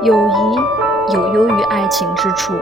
友谊有优于爱情之处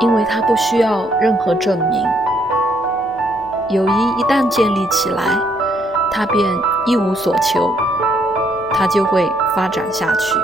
因为它不需要任何证明。友谊一旦建立起来它便一无所求它就会发展下去。